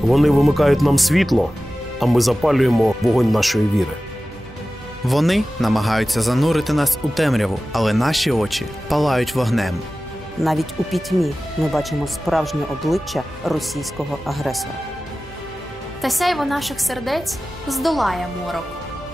Вони вимикають нам світло, а ми запалюємо вогонь нашої віри. Вони намагаються занурити нас у темряву, але наші очі палають вогнем. Навіть у пітьмі ми бачимо справжнє обличчя російського агресора. Та сяйво наших сердець здолає морок.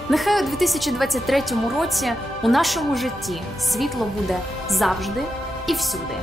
Нехай у 2023 році у нашому житті світло буде завжди і всюди.